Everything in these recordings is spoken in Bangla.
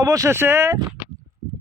অবশেষে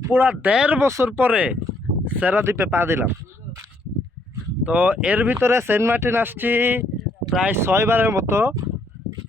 পুরা দেড় বছর পরে সেরাদ্বীপে পা দিলাম। তো এর ভিতরে সেন্ট মার্টিন আসছি প্রায় ছয়বারের মতো।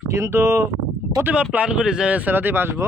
কিন্তু প্রতিবার প্ল্যান করি যে সেরাদ্বীপ আসব।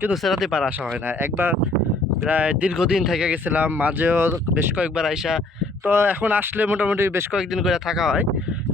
কিন্তু সেরাদ্বীপ আর আসা হয় না। একবার প্রায় দীর্ঘদিন থেকে গেছিলাম, মাঝেও বেশ কয়েকবার আইসা। তো এখন আসলে মোটামুটি বেশ কয়েকদিন করে থাকা হয়।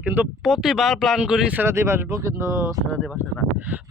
কিন্তু প্রতিবার প্ল্যান করি সেরাদ্বীপ আসব, কিন্তু সেরাদ্বীপ আসে না।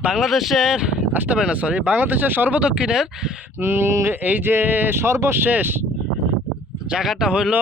বাংলাদেশের, আসতে পারে না সরি বাংলাদেশের সর্বদক্ষিণের এই যে সর্বশেষ জায়গাটা হইল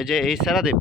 এই যে এই সেরাদ্বীপ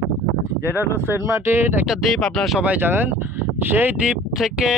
যেটা হলো সেন্ট মার্টিন, একটা দ্বীপ আপনারা সবাই জানেন। সেই দ্বীপ থেকে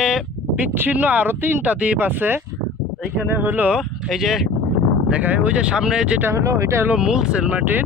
বিচ্ছিন্ন আরও তিনটা দ্বীপ আছে। এইখানে হলো এই যে দেখায় ওই যে সামনে যেটা হলো, এটা হলো মূল সেন্ট মার্টিন।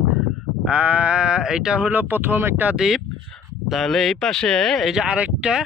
এইটা হলো প্রথম একটা দ্বীপ। তাহলে এই পাশে এই যে আরেকটা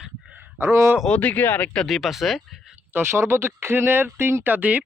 আরও ওদিকে আরেকটা দ্বীপ আছে। তো সর্বদক্ষিণের তিনটা দ্বীপ,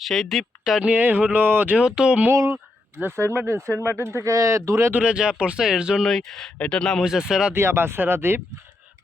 সেই দ্বীপটা নিয়ে হলো যেহেতু মূল যে সেন্ট মার্টিন সেন্ট মার্টিন থেকে দূরে দূরে যা পড়ছে, এর জন্যই এটার নাম হয়েছে সেরাদিয়া বা সেরাদ্বীপ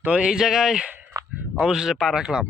তো এই জায়গায় অবশেষে পা রাখলাম।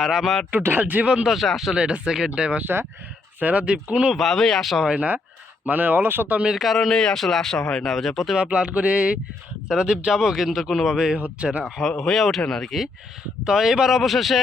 আর আমার টোটাল জীবন দশা আসলে এটা সেকেন্ড টাইম আসা। সেরাদ্বীপ কোনোভাবেই আসা হয় না। মানে অলসতামির কারণেই আসলে আসা হয় না। যে প্রতিভা প্ল্যান করি সেরাদ্বীপ যাব কিন্তু কোনোভাবেই হচ্ছে না হয়ে ওঠে না আর কি তো এবার অবশেষে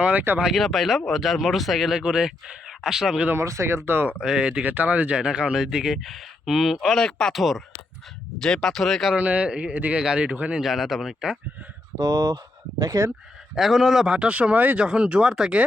আমার একটা ভাগিনা পাইলাম যার মোটর সাইকেলে করে আসলাম কিন্তু মোটর সাইকেল তো এদিকে চালানো যায় না, কারণ এদিকে অনেক পাথর। যে পাথরের কারণে এদিকে গাড়ি ঢুকানি যায় না তেমন একটা। তো দেখেন, এখন হলো ভাটার সময়, যখন জোয়ার থাকে,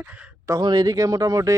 তখন এদিকে মোটামুটি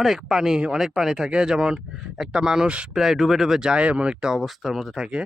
অনেক পানি অনেক পানি থাকে। যেমন একটা মানুষ প্রায় ডুবে ডুবে যায় এমন একটা অবস্থার মধ্যে থাকে।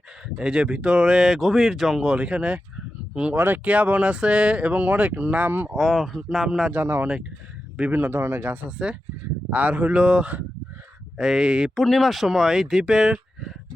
এই যে ভিতরে গভীর জঙ্গল, এখানে অনেক কেয়া বন আছে এবং অনেক নাম নাম না জানা অনেক বিভিন্ন ধরনের গাছ আছে। আর হলো এই পূর্ণিমার সময় দ্বীপের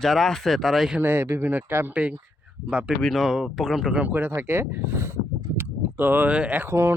যারা আছে, তারা এখানে বিভিন্ন ক্যাম্পিং বা বিভিন্ন প্রোগ্রাম টোগ্রাম করে থাকে। তো এখন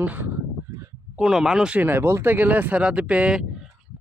কোনো মানুষই নাই। বলতে গেলে সেরাদ্বীপে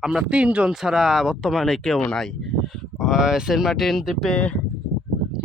আমরা তিনজন ছাড়া বর্তমানে কেউ নাই। সেন্ট মার্টিন দ্বীপে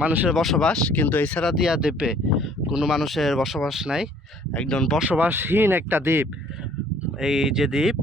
মানুষের বসবাস, কিন্তু এই সেরাদিয়া দ্বীপে কোনো মানুষের বসবাস নাই। একজন বসবাসহীন একটা দ্বীপ। এই যে দ্বীপ।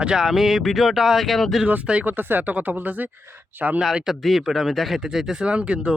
আচ্ছা আমি ভিডিওটা কেন দীর্ঘস্থায়ী করতেছি, এত কথা বলতেছি? সামনে আরেকটা দ্বীপ, এটা আমি দেখাইতে চাইতেছিলাম, কিন্তু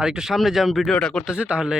আরেকটু সামনে যে আমি ভিডিওটা করতেছি, তাহলে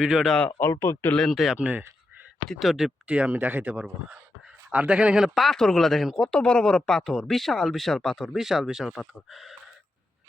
ভিডিওটা অল্প একটু লেন্থে আপনি তৃতীয় দ্বীপটি আমি দেখাইতে পারব। আর দেখেন এখানে পাথরগুলো দেখেন, কত বড় বড় পাথর, বিশাল বিশাল পাথর, বিশাল বিশাল পাথর।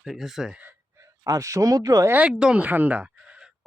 ঠিক আছে? আর সমুদ্র একদম ঠান্ডা,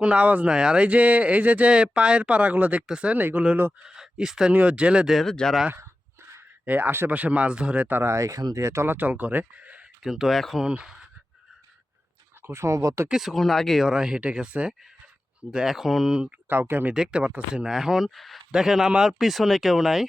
কোনো আওয়াজ নাই। আর এই যে এই যে যে পায়ের পাড়াগুলো দেখতেছেন, এগুলো হলো স্থানীয় জেলেদের যারা এই আশেপাশে মাছ ধরে, তারা এখান দিয়ে চলাচল করে। কিন্তু এখন খুব সম্ভবত কিছুক্ষণ আগেই ওরা হেঁটে গেছে। কিন্তু এখন কাউকে আমি দেখতে পারতেছি না। এখন দেখেন আমার পিছনে কেউ নাই,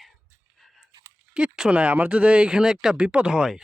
কিচ্ছু নাই। আমার যদি এখানে একটা বিপদ হয়,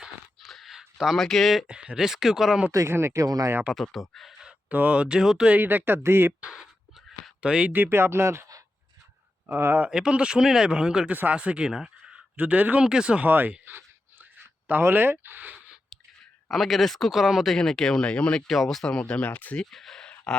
তো আমাকে রেস্কিউ করার মতো এখানে কেউ নাই আপাতত। তো যেহেতু এইটা একটা দ্বীপ, তো এই দ্বীপে আপনার এ পর্যন্ত শুনি নাই ভয়ঙ্কর কিছু আছে কি না যদি এরকম কিছু হয়, তাহলে আমাকে রেস্কিউ করার মতো এখানে কেউ নাই। এমন একটি অবস্থার মধ্যে আমি আছি।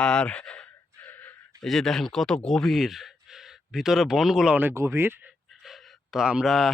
আর এই যে দেখেন কত গভীর। ভিতরে বনগুলো অনেক গভীর। তো আমরা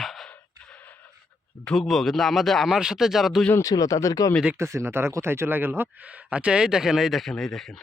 ঢুকবো। কিন্তু আমাদের, আমার সাথে যারা দুজন ছিল, তাদেরকেও আমি দেখতেছি না। তারা কোথায় চলে গেল? আচ্ছা এই দেখেন এই দেখেন এই দেখেন।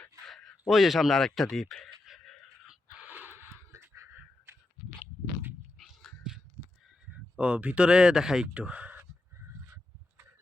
ওই যে সামনে আরেকটা দ্বীপ। ও, ভিতরে দেখাই একটু।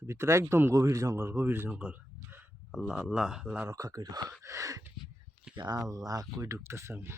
ভিতরে একদম গভীর জঙ্গল গভীর জঙ্গল। আল্লাহ আল্লাহ আল্লাহ রক্ষা করো আল্লাহ, কই ঢুকতেছে আমি?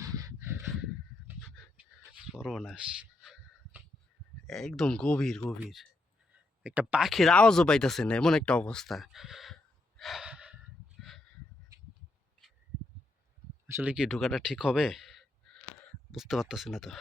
সর্বনাশ। একদম গভীর গভীর। একটা পাখির আওয়াজও পাইতেছে না, এমন একটা অবস্থা। আসলে কি ঢোকাটা ঠিক হবে? বুঝতে পারতেছি না তো।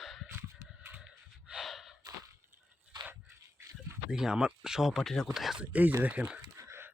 দেখি আমার সহপাঠীরা কোথায় আছে? এই যে দেখেন,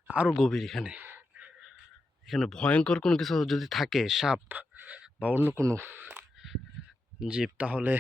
আরও গভীর এখানে। এখানে ভয়ঙ্কর কোনো কিছু যদি থাকে, সাপ বা অন্য কোনো জীব, তাহলে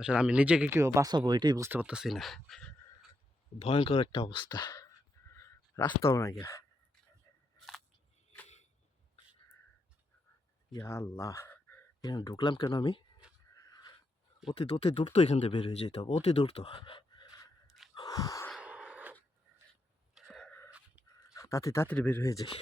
আসলে আমি নিজেকে কেউ বাঁচাবো এটাই বুঝতে পারতেছি না। ভয়ঙ্কর একটা অবস্থা। রাস্তাও না গিয়া আল্লাহ, এখানে ঢুকলাম কেন আমি? অতি অতি দূর তো এখান থেকে বের হয়ে যেতে হবে, অতি দূর তো। তাড়াতাড়ি তাড়াতাড়ি বের হয়ে যাই।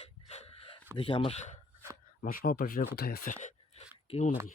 দেখি আমার আমার সহপাঠীরা কোথায় আছে? কেউ নাই।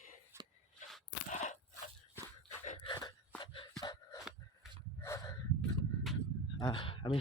আমি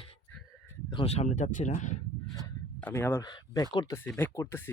এখন সামনে যাচ্ছি না। আমি আবার ব্যাক করতেছি ব্যাক করতেছি।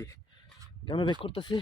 কেন ব্যাক করতেছি?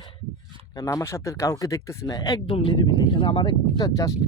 কারণ আমার সাথে কাউকে দেখতেছি না, একদম নিরিবিলি। এখানে আমার একটা জাস্ট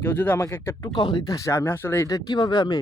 কেউ যদি আমাকে একটা টুকাও দিতে আসে, আমি আসলে এটা কীভাবে আমি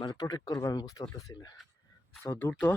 মানে প্রোটেক্ট করব আমি বুঝতে পারতেছি না। তো দূর তো,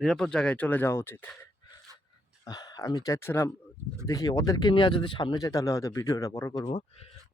নিরাপদ জায়গায় চলে যাওয়া উচিত। আমি চাইছিলাম, দেখি ওদেরকে নিয়ে যদি সামনে যাই তাহলে হয়তো ভিডিওটা বড় করব,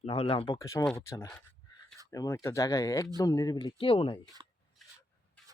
না হলে আমার পক্ষে সম্ভব হচ্ছে না। এমন একটা জায়গায় একদম নিরিবিলি কেউ নাই।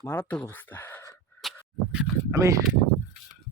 মারাত্মক অবস্থা। আমি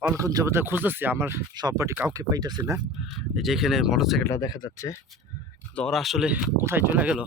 অনেকক্ষণ যাবতে খুঁজতেছি, আমার সহপাঠী কাউকে পাইতেছি না। এই যে এখানে মোটর সাইকেলটা দেখা যাচ্ছে। তো ওরা আসলে কোথায় চলে গেল,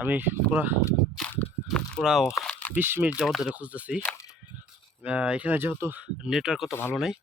আমি পুরা পুরা বিশ মিনিট যাওয়ার ধরে খুঁজতেছি। এখানে যেহেতু নেটওয়ার্ক অত ভালো নেই,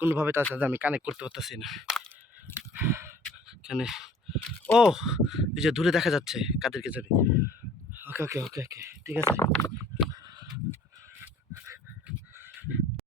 কোনোভাবে তার সাথে আমি কানেক্ট করতে পারতেছি না। এখানে, ও, এই যে দূরে দেখা যাচ্ছে, কাদেরকে যাবে ওকে ওকে ওকে ওকে, ঠিক আছে।